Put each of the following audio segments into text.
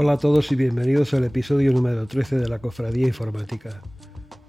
Hola a todos y bienvenidos al episodio número 13 de la Cofradía Informática.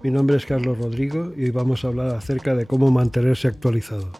Mi nombre es Carlos Rodrigo y hoy vamos a hablar acerca de cómo mantenerse actualizado.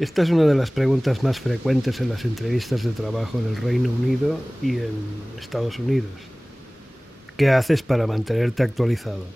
Esta es una de las preguntas más frecuentes en las entrevistas de trabajo en el Reino Unido y en Estados Unidos. ¿Qué haces para mantenerte actualizado?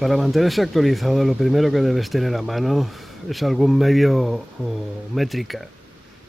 Para mantenerse actualizado lo primero que debes tener a mano es algún medio o métrica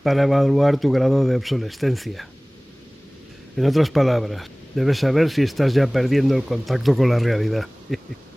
para evaluar tu grado de obsolescencia. En otras palabras, debes saber si estás ya perdiendo el contacto con la realidad.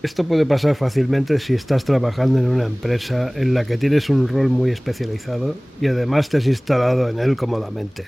Esto puede pasar fácilmente si estás trabajando en una empresa en la que tienes un rol muy especializado y además te has instalado en él cómodamente.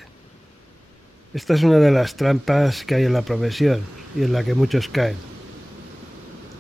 Esta es una de las trampas que hay en la profesión y en la que muchos caen.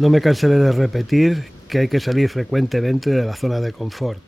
No me cansaré de repetir que hay que salir frecuentemente de la zona de confort.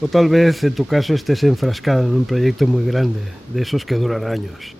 O tal vez en tu caso estés enfrascado en un proyecto muy grande, de esos que duran años.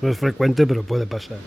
No es frecuente, pero puede pasar.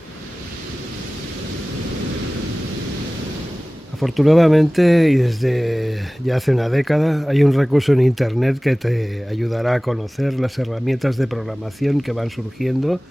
Afortunadamente y desde ya hace una década hay un recurso en Internet que te ayudará a conocer las herramientas de programación que van surgiendo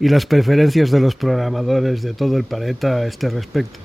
y las preferencias de los programadores de todo el planeta a este respecto.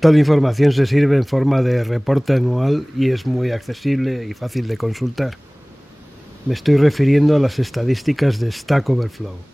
Tal información se sirve en forma de reporte anual y es muy accesible y fácil de consultar. Me estoy refiriendo a las estadísticas de Stack Overflow.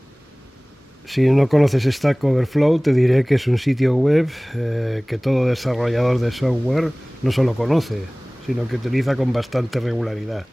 Si no conoces Stack Overflow, te diré que es un sitio web eh, que todo desarrollador de software no solo conoce, sino que utiliza con bastante regularidad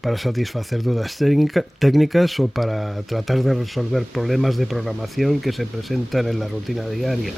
para satisfacer dudas técnicas o para tratar de resolver problemas de programación que se presentan en la rutina diaria.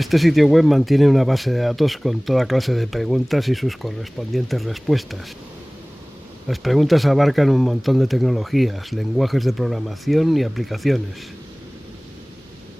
Este sitio web mantiene una base de datos con toda clase de preguntas y sus correspondientes respuestas. Las preguntas abarcan un montón de tecnologías, lenguajes de programación y aplicaciones.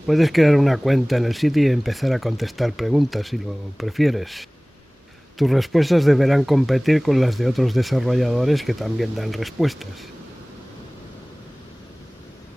Puedes crear una cuenta en el sitio y empezar a contestar preguntas si lo prefieres. Tus respuestas deberán competir con las de otros desarrolladores que también dan respuestas.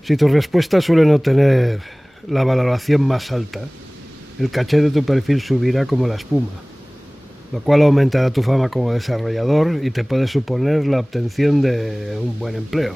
Si tus respuestas suelen obtener la valoración más alta, el caché de tu perfil subirá como la espuma, lo cual aumentará tu fama como desarrollador y te puede suponer la obtención de un buen empleo,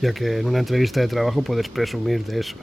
ya que en una entrevista de trabajo puedes presumir de eso.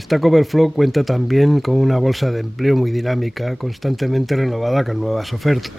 Stack Overflow cuenta también con una bolsa de empleo muy dinámica, constantemente renovada con nuevas ofertas.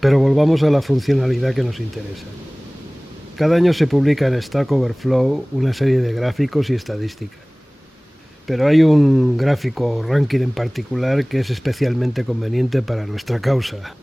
Pero volvamos a la funcionalidad que nos interesa. Cada año se publica en Stack Overflow una serie de gráficos y estadísticas. Pero hay un gráfico o ranking en particular que es especialmente conveniente para nuestra causa,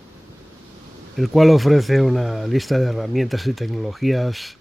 el cual ofrece una lista de herramientas y tecnologías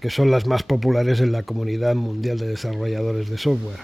que son las más populares en la comunidad mundial de desarrolladores de software.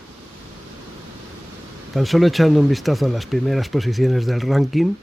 Tan solo echando un vistazo a las primeras posiciones del ranking,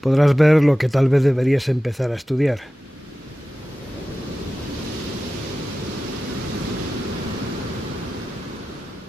podrás ver lo que tal vez deberías empezar a estudiar.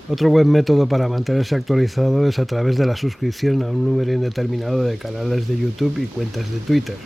Otro buen método para mantenerse actualizado es a través de la suscripción a un número indeterminado de canales de YouTube y cuentas de Twitter.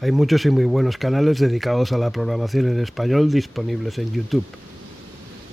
Hay muchos y muy buenos canales dedicados a la programación en español disponibles en YouTube.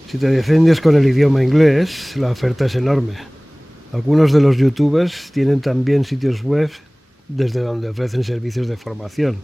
Si te defiendes con el idioma inglés, la oferta es enorme. Algunos de los youtubers tienen también sitios web desde donde ofrecen servicios de formación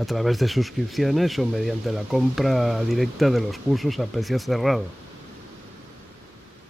a través de suscripciones o mediante la compra directa de los cursos a precio cerrado.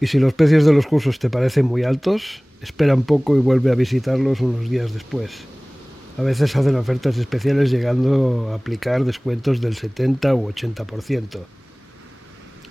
Y si los precios de los cursos te parecen muy altos, espera un poco y vuelve a visitarlos unos días después. A veces hacen ofertas especiales llegando a aplicar descuentos del 70 u 80%.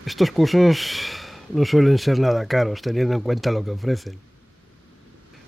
Estos cursos no suelen ser nada caros teniendo en cuenta lo que ofrecen.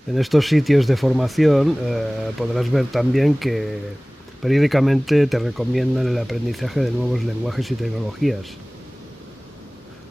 En estos sitios de formación eh, podrás ver también que periódicamente te recomiendan el aprendizaje de nuevos lenguajes y tecnologías,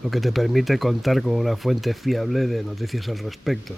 lo que te permite contar con una fuente fiable de noticias al respecto.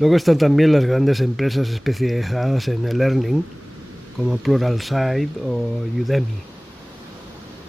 Luego están también las grandes empresas especializadas en el learning, como Pluralsight o Udemy.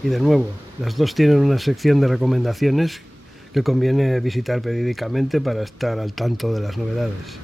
Y de nuevo, las dos tienen una sección de recomendaciones que conviene visitar periódicamente para estar al tanto de las novedades.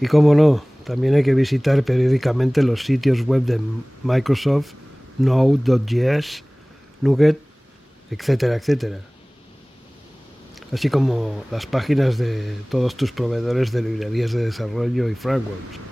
Y como no, también hay que visitar periódicamente los sitios web de Microsoft, Node.js, Nugget, etcétera, etcétera así como las páginas de todos tus proveedores de librerías de desarrollo y frameworks.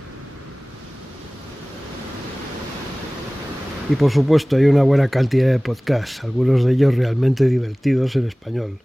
Y por supuesto hay una buena cantidad de podcasts, algunos de ellos realmente divertidos en español.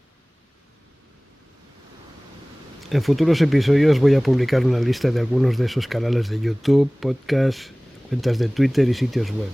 En futuros episodios voy a publicar una lista de algunos de esos canales de YouTube, podcasts, cuentas de Twitter y sitios web.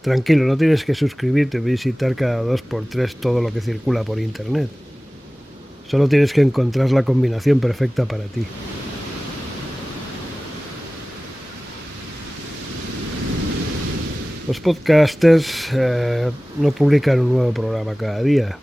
Tranquilo, no tienes que suscribirte y visitar cada dos por tres todo lo que circula por internet. Solo tienes que encontrar la combinación perfecta para ti. Los podcasters eh, no publican un nuevo programa cada día,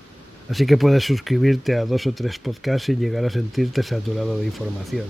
así que puedes suscribirte a dos o tres podcasts y llegar a sentirte saturado de información.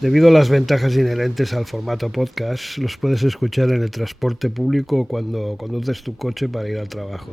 Debido a las ventajas inherentes al formato podcast, los puedes escuchar en el transporte público o cuando conduces tu coche para ir al trabajo.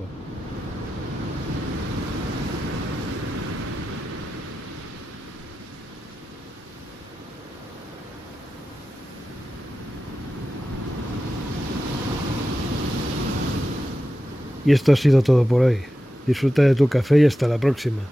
Y esto ha sido todo por hoy. Disfruta de tu café y hasta la próxima.